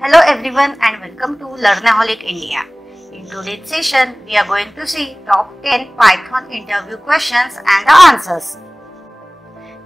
Hello everyone and welcome to Learnaholic India. In today's session, we are going to see top 10 Python interview questions and the answers.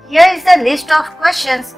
Here is the list of questions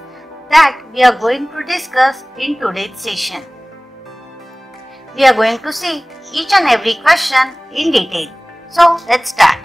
that we are going to discuss in today's session. We are going to see each and every question in detail. So let's start.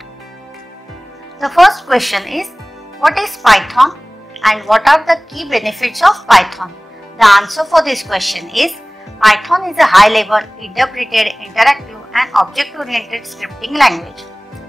The first question is what is Python and what are the key benefits of Python? The answer for this question is Python is a high-level, interpreted, interactive and object-oriented scripting language.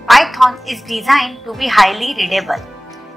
Python is designed to be highly readable.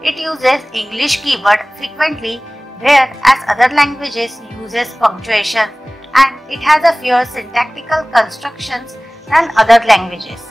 It uses English keyword frequently whereas other languages uses punctuation and it has a fewer syntactical constructions than other languages.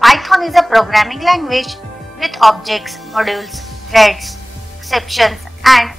Python is a programming language with objects, modules, threads, exceptions and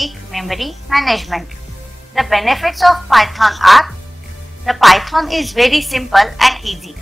automatic memory management. The benefits of Python are the Python is very simple and easy.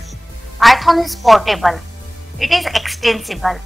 Python is portable. It is extensible.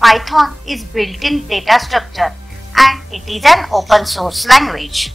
Python is built-in data structure and it is an open source language.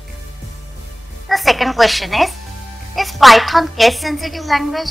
The second question is, is Python case sensitive language?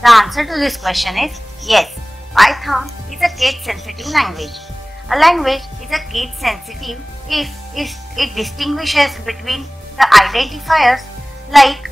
The answer to this question is yes. Python is a case sensitive language. A language is a case sensitive if it distinguishes between the identifiers like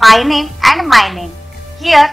my name and my name. Here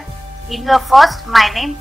in the first my name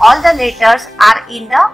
all the letters are in the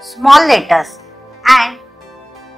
small letters and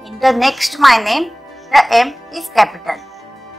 in the next my name the M is capital.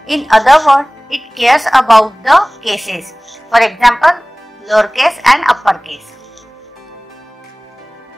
In other words, it cares about the cases. For example, lowercase and uppercase.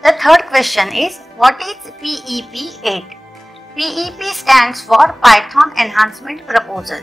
The third question is what is PEP8? PEP stands for Python Enhancement Proposal.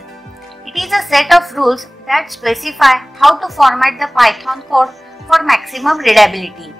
It is a set of rules that specify how to format the Python code for maximum readability.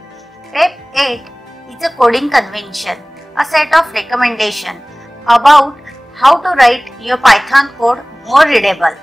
PEP8 is a coding convention, a set of recommendations about how to write your Python code more readable.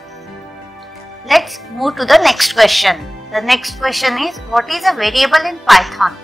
Let's move to the next question. The next question is what is a variable in Python?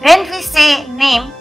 When we say name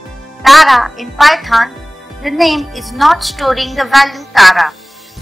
Tara in Python, the name is not storing the value Tara,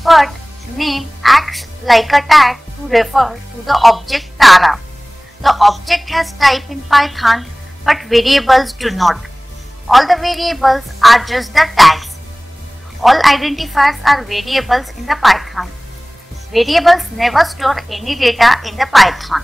but name acts like a tag to refer to the object Tara. The object has type in Python but variables do not. All the variables are just the tags. All identifiers are variables in the Python. Variables never store any data in the Python.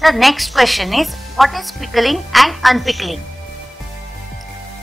The next question is what is pickling and unpickling?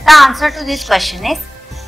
The answer to this question is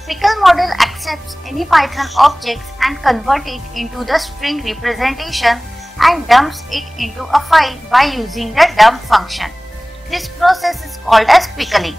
Pickle module accepts any Python objects and convert it into the string representation and dumps it into a file by using the dump function. This process is called as pickling,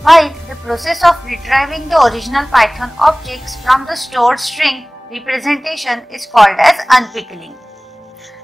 while the process of retrieving the original Python objects from the stored string representation is called as unpickling.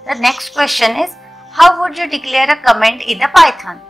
The next question is, how would you declare a comment in the Python?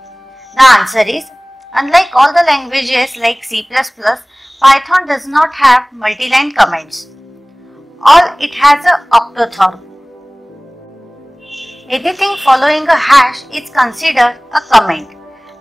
The answer is, unlike all the languages like C++, Python does not have multi-line comments. All it has a octothorpe. Anything following a hash is considered a comment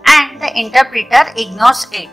and the interpreter ignores it.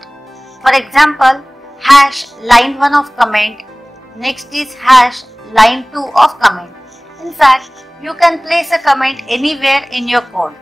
For example, hash line 1 of comment, next is hash line 2 of comment. In fact, you can place a comment anywhere in your code.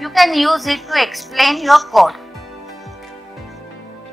You can use it to explain your code.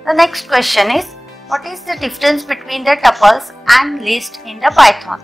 The next question is what is the difference between the tuples and list in the Python?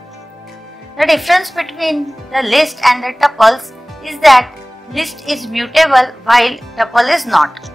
The difference between the list and the tuples is that list is mutable while tuple is not.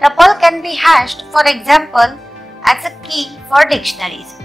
Tuple can be hashed for example as a key for dictionaries.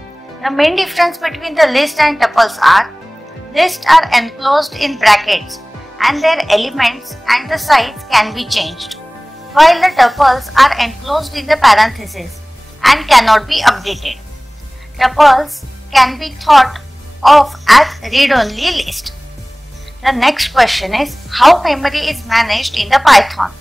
The main difference between the list and tuples are lists are enclosed in brackets and their elements and the size can be changed, while the tuples are enclosed in the parentheses and cannot be updated. Tuples can be thought of as read-only list. The next question is how memory is managed in the Python.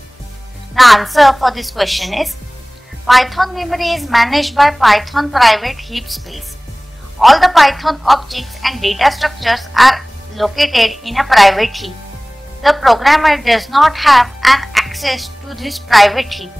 The answer for this question is Python memory is managed by Python private heap space. All the Python objects and data structures are located in a private heap. The programmer does not have an access to this private heap.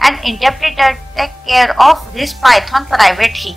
An interpreter take care of this Python private heap.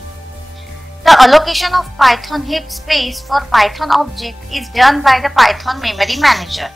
The allocation of Python heap space for Python object is done by the Python memory manager.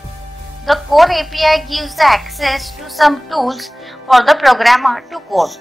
The core API gives the access to some tools for the programmer to code.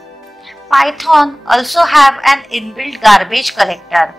Python also have an inbuilt garbage collector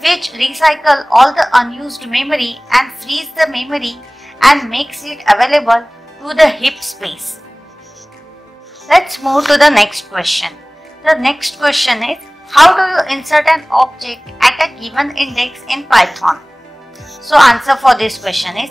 which recycle all the unused memory and frees the memory and makes it available to the heap space. Let's move to the next question. The next question is how do you insert an object at a given index in Python? So answer for this question is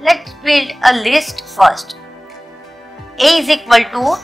let's build a list first. A is equal to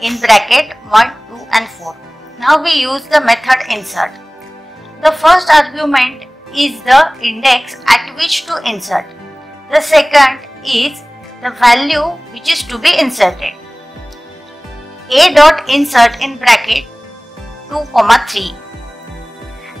in bracket 1, 2 and 4. Now we use the method insert. The first argument is the index at which to insert. The second is the value which is to be inserted. A dot insert in bracket 2 comma 3.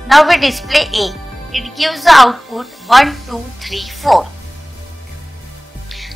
Now we display A. It gives the output 1, 2, 3, 4.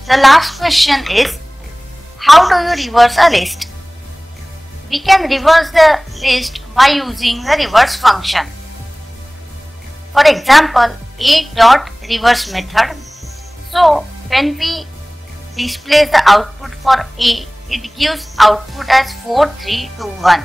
The last question is how do you reverse a list? We can reverse the list by using the reverse function. For example, a dot reverse method. So when we display the output for a, it gives output as 4, 3, 2, 1.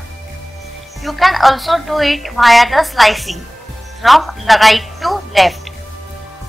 You can also do it via the slicing from the right to left.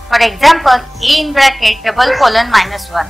For example, a in bracket double colon minus 1.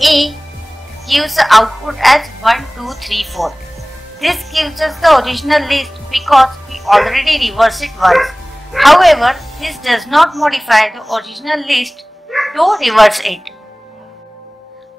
a gives the output as 1, 2, 3, 4. This gives us the original list because we already reversed it once. However, this does not modify the original list to reverse it.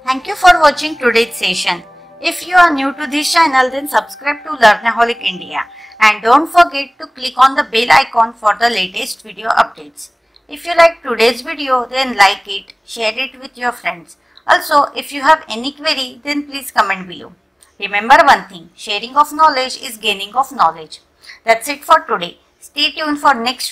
Thank you for watching today's session. If you are new to this channel then subscribe to Learnaholic India and don't forget to click on the bell icon for the latest video updates. If you like today's video then like it, share it with your friends. Also if you have any query then please comment below. Remember one thing, sharing of knowledge is gaining of knowledge. That's it for today. Stay tuned for next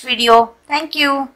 video. Thank you.